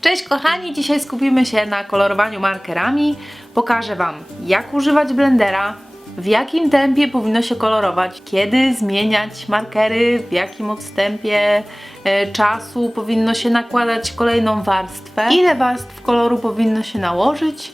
Cześć kochani, dzisiaj skupimy się na kolorowaniu markerami. Pokażę Wam jak używać blendera, w jakim tempie powinno się kolorować, kiedy zmieniać markery, w jakim odstępie e, czasu powinno się nakładać kolejną warstwę, ile warstw koloru powinno się nałożyć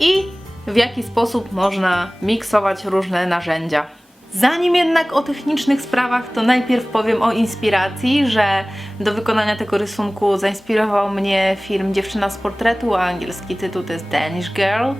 i w jaki sposób można miksować różne narzędzia. Zanim jednak o technicznych sprawach, to najpierw powiem o inspiracji, że do wykonania tego rysunku zainspirował mnie film Dziewczyna z portretu, a angielski tytuł to jest Danish Girl.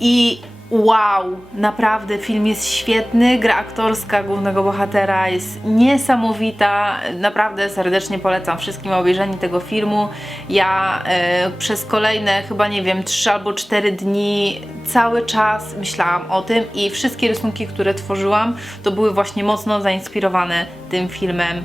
I wow, naprawdę film jest świetny, gra aktorska głównego bohatera jest niesamowita, naprawdę serdecznie polecam wszystkim obejrzenie tego filmu. Ja e, przez kolejne chyba nie wiem 3 albo 4 dni cały czas myślałam o tym i wszystkie rysunki, które tworzyłam, to były właśnie mocno zainspirowane tym filmem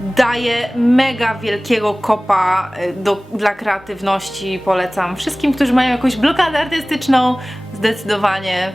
daje mega wielkiego kopa y, do, dla kreatywności. Polecam wszystkim, którzy mają jakąś blokadę artystyczną, zdecydowanie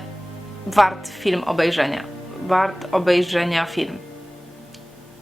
wart film obejrzenia. Wart obejrzenia film.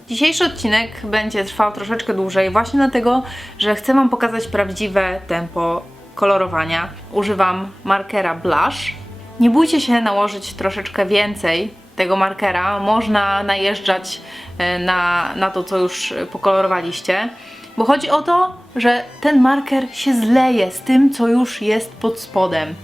Dzisiejszy odcinek będzie trwał troszeczkę dłużej, właśnie dlatego, że chcę Wam pokazać prawdziwe tempo kolorowania. Używam markera Blush. Nie bójcie się nałożyć troszeczkę więcej tego markera. Można najeżdżać e, na, na to, co już pokolorowaliście. Bo chodzi o to, że ten marker się zleje z tym, co już jest pod spodem.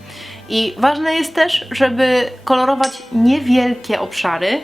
I ważne jest też, żeby kolorować niewielkie obszary,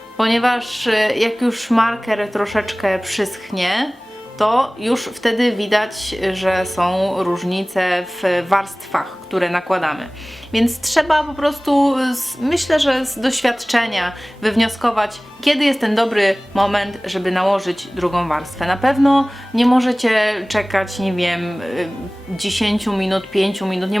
ponieważ e, jak już marker troszeczkę przyschnie, to już wtedy widać, że są różnice w warstwach, które nakładamy. Więc trzeba po prostu, myślę, że z doświadczenia wywnioskować, kiedy jest ten dobry moment, żeby nałożyć drugą warstwę. Na pewno nie możecie czekać, nie wiem, y, 10 minut, 5 minut, nie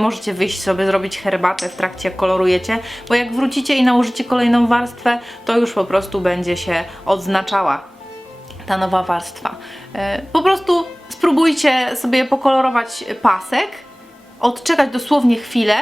możecie wyjść sobie zrobić herbatę w trakcie jak kolorujecie, bo jak wrócicie i nałożycie kolejną warstwę, to już po prostu będzie się odznaczała ta nowa warstwa. E, Po prostu spróbujcie sobie pokolorować pasek, odczekać dosłownie chwilę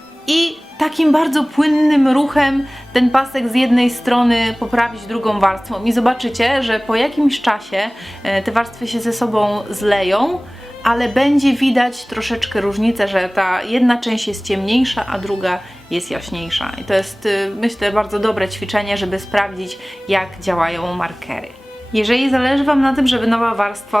i takim bardzo płynnym ruchem ten pasek z jednej strony poprawić drugą warstwą i zobaczycie, że po jakimś czasie e, te warstwy się ze sobą zleją, ale będzie widać troszeczkę różnicę, że ta jedna część jest ciemniejsza, a druga jest jaśniejsza. I to jest, y, myślę, bardzo dobre ćwiczenie, żeby sprawdzić, jak działają markery. Jeżeli zależy Wam na tym, żeby nowa warstwa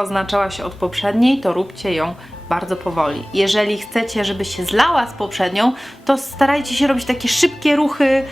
oznaczała się od poprzedniej, to róbcie ją bardzo powoli. Jeżeli chcecie, żeby się zlała z poprzednią, to starajcie się robić takie szybkie ruchy,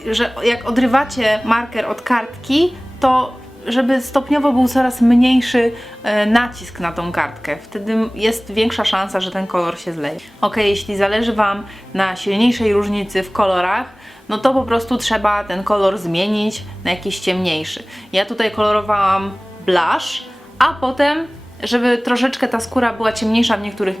że jak odrywacie marker od kartki, to żeby stopniowo był coraz mniejszy e, nacisk na tą kartkę. Wtedy jest większa szansa, że ten kolor się zleje. Ok, jeśli zależy Wam na silniejszej różnicy w kolorach, no to po prostu trzeba ten kolor zmienić na jakiś ciemniejszy. Ja tutaj kolorowałam blush, a potem, żeby troszeczkę ta skóra była ciemniejsza w niektórych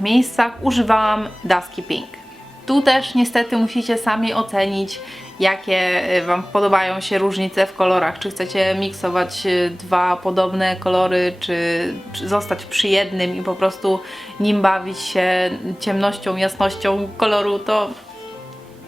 miejscach, używałam dusky pink. Tu też niestety musicie sami ocenić, jakie y, Wam podobają się różnice w kolorach. Czy chcecie miksować y, dwa podobne kolory, czy czy zostać przy jednym i po prostu nim bawić się ciemnością, jasnością koloru, to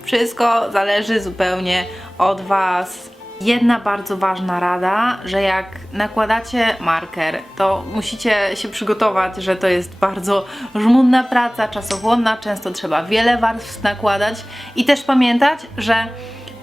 wszystko zależy zupełnie od Was. Jedna bardzo ważna rada, że jak nakładacie marker, to musicie się przygotować, że to jest bardzo żmudna praca, czasochłonna, często trzeba wiele warstw nakładać i też pamiętać, że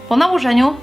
po nałożeniu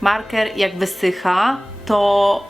marker jak wysycha, to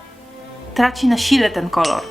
traci na sile ten kolor.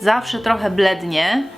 Zawsze trochę blednie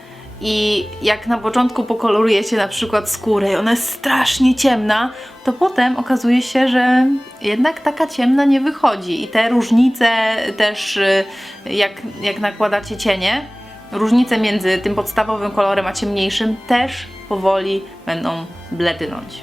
i jak na początku pokolorujecie na przykład skórę i ona jest strasznie ciemna, to potem okazuje się, że jednak taka ciemna nie wychodzi i te różnice też y, jak, jak nakładacie cienie, różnice między tym podstawowym kolorem a ciemniejszym też powoli będą blednąć.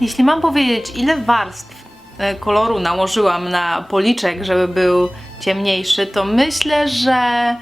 Jeśli mam powiedzieć, ile warstw e, koloru nałożyłam na policzek, żeby był ciemniejszy, to myślę, że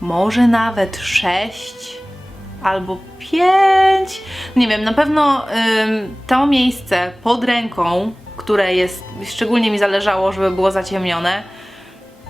może nawet 6 albo 5. Nie wiem, na pewno ym, to miejsce pod ręką, które jest, szczególnie mi zależało, żeby było zaciemnione.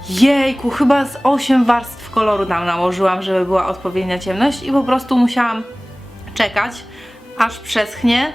Jejku, chyba z 8 warstw koloru tam nałożyłam, żeby była odpowiednia ciemność i po prostu musiałam czekać, aż przeschnie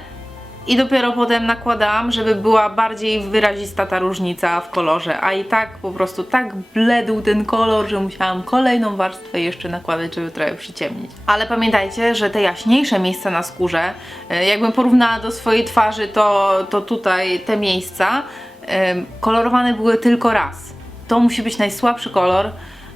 i dopiero potem nakładałam, żeby była bardziej wyrazista ta różnica w kolorze, a i tak po prostu tak bledł ten kolor, że musiałam kolejną warstwę jeszcze nakładać, żeby trochę przyciemnić. Ale pamiętajcie, że te jaśniejsze miejsca na skórze, e, jakbym porównała do swojej twarzy, to, to tutaj te miejsca em, kolorowane były tylko raz. To musi być najsłabszy kolor,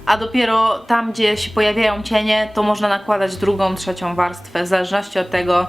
a dopiero tam, gdzie się pojawiają cienie, to można nakładać drugą, trzecią warstwę, w zależności od tego,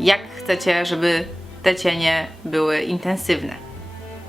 jak chcecie, żeby te cienie były intensywne.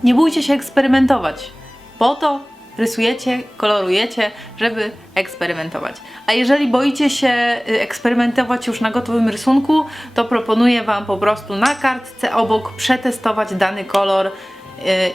Nie bójcie się eksperymentować. Po to rysujecie, kolorujecie, żeby eksperymentować. A jeżeli boicie się y, eksperymentować już na gotowym rysunku, to proponuję Wam po prostu na kartce obok przetestować dany kolor y,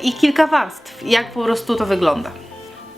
i kilka warstw, jak po prostu to wygląda.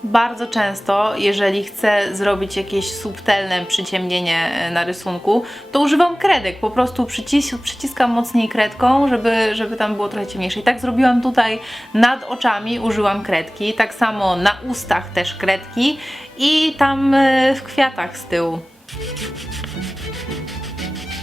Bardzo często, jeżeli chcę zrobić jakieś subtelne przyciemnienie e, na rysunku, to używam kredek. Po prostu przycis przyciskam mocniej kredką, żeby, żeby tam było trochę ciemniejsze. I tak zrobiłam tutaj nad oczami, użyłam kredki. Tak samo na ustach też kredki i tam e, w kwiatach z tyłu.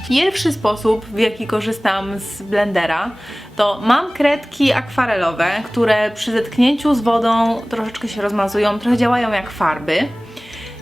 Pierwszy sposób, w jaki korzystam z blendera, to mam kredki akwarelowe, które przy zetknięciu z wodą troszeczkę się rozmazują, trochę działają jak farby.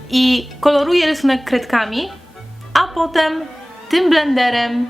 I koloruję rysunek kredkami, a potem tym blenderem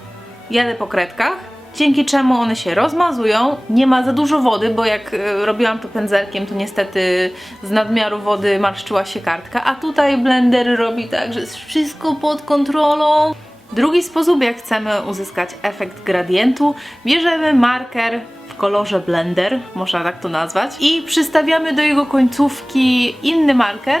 jadę po kredkach, dzięki czemu one się rozmazują. Nie ma za dużo wody, bo jak e, robiłam to pędzelkiem, to niestety z nadmiaru wody marszczyła się kartka, a tutaj blender robi tak, że jest wszystko pod kontrolą. Drugi sposób, jak chcemy uzyskać efekt gradientu, bierzemy marker w kolorze blender, można tak to nazwać, i przystawiamy do jego końcówki inny marker,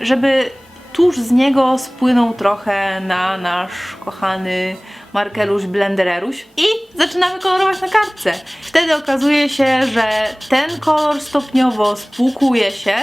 żeby tuż z niego spłynął trochę na nasz kochany markeruś blendereruś i zaczynamy kolorować na kartce. Wtedy okazuje się, że ten kolor stopniowo spłukuje się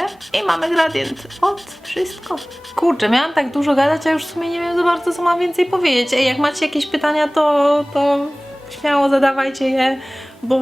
i mamy gradient. Ot, wszystko. Kurczę, miałam tak dużo gadać, a już w sumie nie wiem za bardzo, co mam więcej powiedzieć. Ej, jak macie jakieś pytania, to, to śmiało zadawajcie je, bo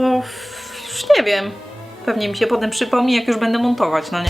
już nie wiem. Pewnie mi się potem przypomni, jak już będę montować, no nie?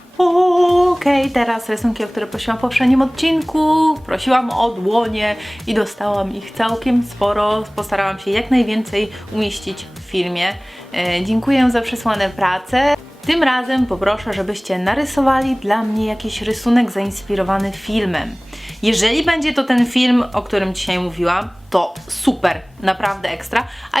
Okej, teraz rysunki, o które prosiłam w poprzednim odcinku. Prosiłam o dłonie i dostałam ich całkiem sporo. Postarałam się jak najwięcej umieścić w filmie. E, dziękuję za przesłane prace. Tym razem poproszę, żebyście narysowali dla mnie jakiś rysunek zainspirowany filmem. Jeżeli będzie to ten film, o którym dzisiaj mówiłam, to super, naprawdę ekstra. A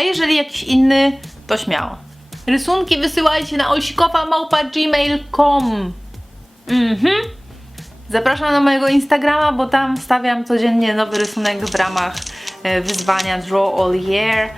jeżeli jakiś inny, to śmiało. Rysunki wysyłajcie na olsikowa.gmail.com Mhm. Zapraszam na mojego Instagrama, bo tam wstawiam codziennie nowy rysunek w ramach e, wyzwania Draw All Year.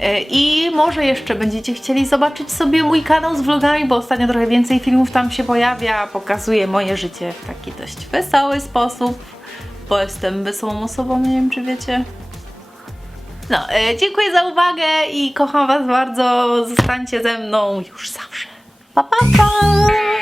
E, I może jeszcze będziecie chcieli zobaczyć sobie mój kanał z vlogami, bo ostatnio trochę więcej filmów tam się pojawia. Pokazuję moje życie w taki dość wesoły sposób, bo jestem wesołą osobą, nie wiem czy wiecie. No, e, dziękuję za uwagę i kocham Was bardzo. Zostańcie ze mną już zawsze. Pa, pa, pa!